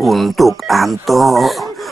Untuk Anto,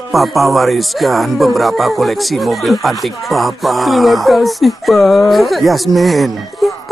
Papa wariskan beberapa koleksi mobil antik Papa. Terima kasih, Pak. Yasmin,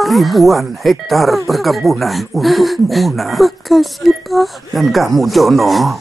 ribuan hektar perkebunan untuk Muna. Makasih, Pak. Dan kamu, Jono,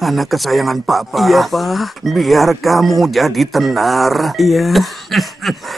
anak kesayangan Papa. Iya, Pak. Biar kamu jadi tenar Iya.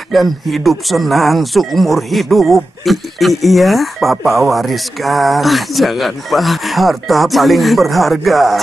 dan hidup senang seumur hidup. I- iya. Papa wariskan Jangan, Pak. harta paling berharga.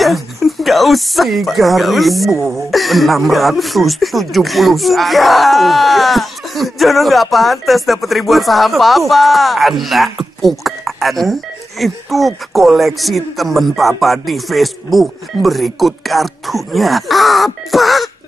Gak usah. Tiga ribu enam ratus tujuh puluh satu. Enggak. Jono gak pantas dapat ribuan saham Papa. Anak bukan. Itu koleksi temen papa di Facebook. Berikut kartunya.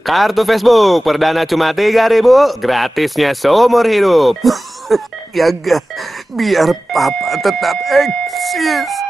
Kartu Facebook perdana cuma 3000 gratisnya seumur hidup. Jaga biar papa tetap eksis.